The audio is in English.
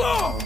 Oh!